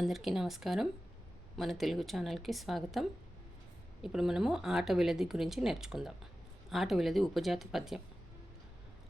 అందరికీ నమస్కారం. మన తెలుగు ఛానల్కి స్వాగతం. ఇప్పుడు మనము ఆట వెలది గురించి నేర్చుకుందాం. ఆట వెలది ఉపజాతి పద్యం.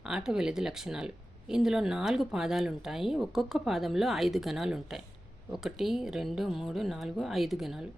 ఆట వెలది లక్షణాలు. ఇందులో నాలుగు పాదాలు ఉంటాయి ఒక్కొక్క పాదంలో ఐదు గణాలు ఉంటాయి ఒకటి రెండు మూడు నాలుగు ఐదు గణాలు.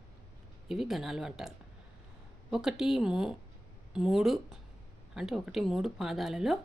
ఇవి గణాలు అంటారు. ఒకటి మూ మూడు అంటే ఒకటి మూడు పాదాలలో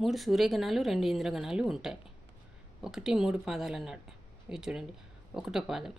మూడు సూర్యగణాలు రెండు ఇంద్రగణాలు ఉంటాయి. ఒకటి మూడు పాదాలు అన్నాడు ఇవి చూడండి. ఒకటో పాదం.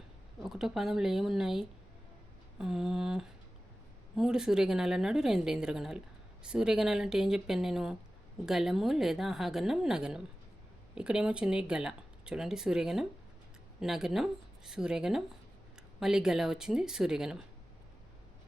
ఒకటో పాదంలో ఏమున్నాయి? మూడు సూర్యగణాలు అన్నాడు రెండు ఇంద్రగణాలు సూర్యగణాలు అంటే ఏం చెప్పాను నేను? గలము లేదా ఆహాగనం నగనం ఇక్కడ ఏమొచ్చింది గల. చూడండి సూర్యగణం నగనం సూర్యగణం. మళ్ళీ గల వచ్చింది సూర్యగణం.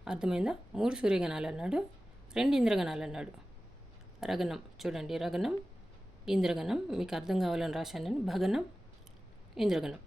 అర్థమైందా? మూడు సూర్యగణాలు అన్నాడు రెండు ఇంద్రగణాలు అన్నాడు. రగనం చూడండి రగనం ఇంద్రగణం. మీకు అర్థం కావాలని రాశాను నేను. భగనం ఇంద్రగణం.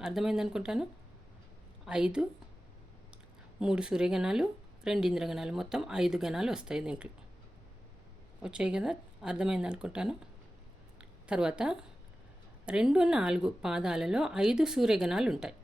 అర్థమైంది అనుకుంటాను ఐదు మూడు సూర్యగణాలు రెండు ఇంద్రగణాలు. మొత్తం ఐదు గణాలు వస్తాయి దీంట్లో. వచ్చాయి కదా? అర్థమైంది అనుకుంటాను తర్వాత రెండు నాలుగు పాదాలలో ఐదు సూర్యగణాలు ఉంటాయి.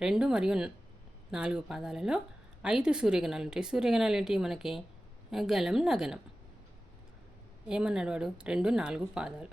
రెండు మరియు నాలుగు పాదాలలో ఐదు సూర్యగణాలు ఉంటాయి. సూర్యగణాలు ఏంటి? మనకి గలం నగనం ఏమన్నాడు వాడు? రెండు నాలుగు పాదాలు.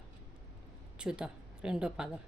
చూద్దాం. రెండో పాదం.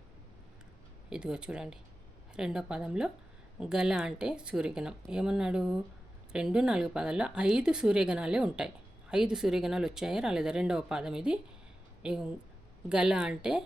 ఇదిగో చూడండి. రెండో పాదంలో గల అంటే సూర్యగణం. ఏమన్నాడు? రెండు నాలుగు పదాల్లో ఐదు సూర్యగణాలే ఉంటాయి. ఐదు సూర్యగణాలు వచ్చాయి రాలేదా? రెండవ పాదం ఇది. గల అంటే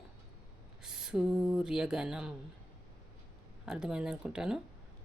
సూర్యగణం. అర్థమైంది అనుకుంటాను?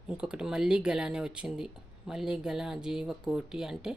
ఇంకొకటి మళ్ళీ గల అనే వచ్చింది. మళ్ళీ గల జీవకోటి అంటే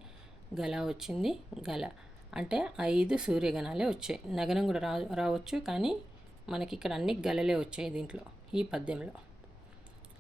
గల వచ్చింది. గల అంటే ఐదు సూర్యగణాలే వచ్చాయి. నగరం కూడా రా రావచ్చు కానీ మనకి ఇక్కడ అన్ని గలలే వచ్చాయి దీంట్లో ఈ పద్యంలో.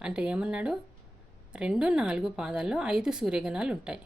అంటే ఏమన్నాడు? రెండు నాలుగు పాదాల్లో ఐదు సూర్యగణాలు ఉంటాయి.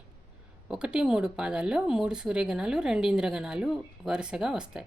ఒకటి మూడు పాదాల్లో మూడు సూర్యగణాలు రెండు ఇంద్రగణాలు వరుసగా వస్తాయి.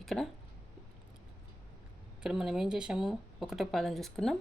ఇక్కడ ఇక్కడ మనం ఏం చేసాము ఒకటో పాదం చూసుకున్నాం.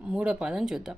మూడో పాదం చూద్దాం.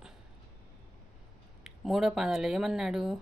మూడో పాదంలో ఏమన్నాడు?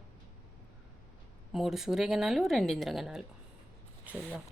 మూడు సూర్యగణాలు రెండు ఇంద్రగణాలు. చూద్దాం.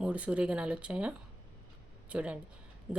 మూడు సూర్యగణాలు వచ్చాయా? చూడండి.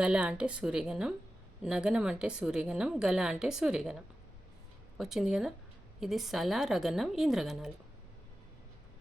గల అంటే సూర్యగణం నగనం అంటే సూర్యగణం గల అంటే సూర్యగణం. వచ్చింది కదా? ఇది సల రగనం ఇంద్రగణాలు.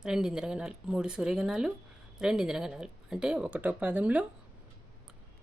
రెండు ఇంద్రగణాలు మూడు సూర్యగణాలు రెండు ఇంద్రగణాలు. అంటే ఒకటో పాదంలో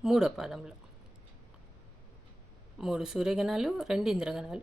మూడో పాదంలో. మూడు సూర్యగణాలు రెండు ఇంద్రగణాలు.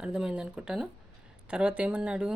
అర్థమైంది అనుకుంటాను తర్వాత ఏమన్నాడు?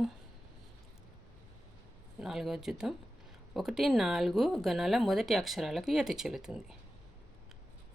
నాలుగో చూద్దాం ఒకటి నాలుగు గణాల మొదటి అక్షరాలకు యతి చెల్లుతుంది.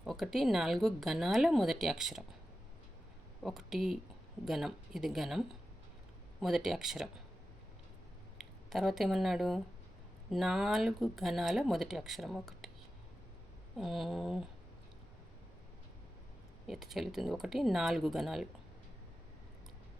ఒకటి నాలుగు గణాల మొదటి అక్షరం. ఒకటి గణం ఇది గణం మొదటి అక్షరం. తర్వాత ఏమన్నాడు? నాలుగు గణాల మొదటి అక్షరం ఒకటి. ఈత ఎత్తి చెల్లుతుంది. ఒకటి నాలుగు గణాలు.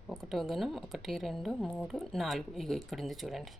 ఒకటో గణం ఒకటి రెండు మూడు నాలుగు. ఇగో ఇక్కడ ఉంది చూడండి.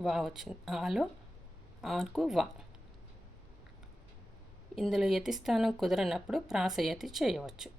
వా వచ్చింది. ఆలో ఆకు వా. ఇందులో యతిస్థానం కుదరనప్పుడు ప్రాసయతి చేయవచ్చు.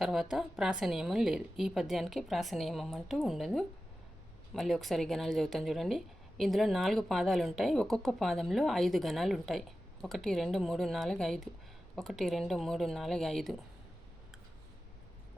తర్వాత ప్రాస నియమం లేదు. ఈ పద్యానికి ప్రాస నియమం అంటూ ఉండదు. మళ్ళీ ఒకసారి గణాలు చదువుతాను చూడండి. ఇందులో నాలుగు పాదాలు ఉంటాయి. ఒక్కొక్క పాదంలో ఐదు గణాలు ఉంటాయి. ఒకటి రెండు మూడు నాలుగు ఐదు. ఒకటి రెండు మూడు నాలుగు ఐదు.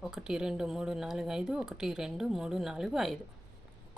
ఒకటి రెండు మూడు నాలుగు ఐదు. ఒకటి రెండు మూడు నాలుగు ఐదు.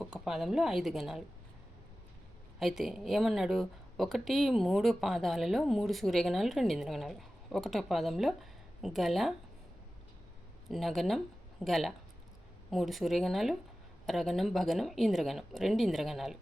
ఒక్కొక్క పాదంలో ఐదు గణాలు అయితే ఏమన్నాడు? ఒకటి మూడు పాదాలలో మూడు సూర్యగణాలు రెండు ఇంద్రగణాలు ఒకటో పాదంలో గల నగనం గల మూడు సూర్యగణాలు రగనం భగనం ఇంద్రగణం రెండు ఇంద్రగణాలు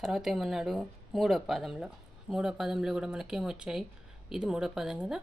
తర్వాత ఏమన్నాడు? మూడో పాదంలో. మూడో పాదంలో కూడా మనకేమొచ్చాయి? ఇది మూడో పాదం కదా?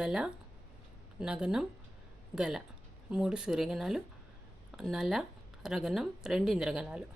గల నగనం గల మూడు సూర్యగణాలు నల రగనం రెండు ఇంద్రగణాలు.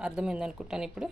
అర్థమైంది అనుకుంటాను ఇప్పుడు?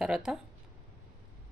తర్వాత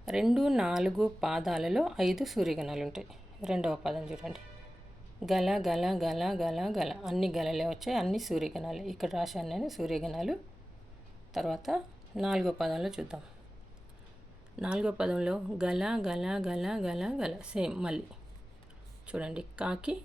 రెండు నాలుగు పాదాలలో ఐదు సూర్యగణాలు ఉంటాయి రెండవ పాదం చూడండి. గల గల గల గల గల. అన్ని గలలే వచ్చాయి అన్ని సూర్యగణాలు. ఇక్కడ రాశాను నేను సూర్యగణాలు. తర్వాత నాలుగో పదంలో చూద్దాం. నాలుగో పదంలో గల గల గల గల గల. సేమ్ మళ్ళీ. చూడండి కాకి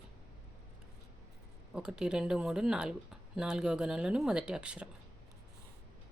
ఒకటి రెండు మూడు నాలుగు. నాలుగో గణంలోని మొదటి అక్షరం.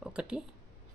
ఒకటి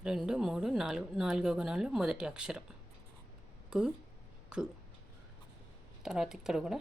రెండు మూడు నాలుగు నాలుగో గణంలో మొదటి అక్షరం. కు కు. తర్వాత ఇక్కడ కూడా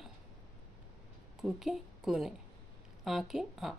కూకి కూని. ఆకి ఆ.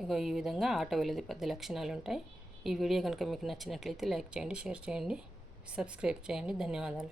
ఇగో ఈ విధంగా ఆట వెళ్ళేది పెద్ద లక్షణాలు ఉంటాయి. ఈ వీడియో కనుక మీకు నచ్చినట్లయితే లైక్ చేయండి షేర్ చేయండి సబ్స్క్రైబ్ చేయండి. ధన్యవాదాలు.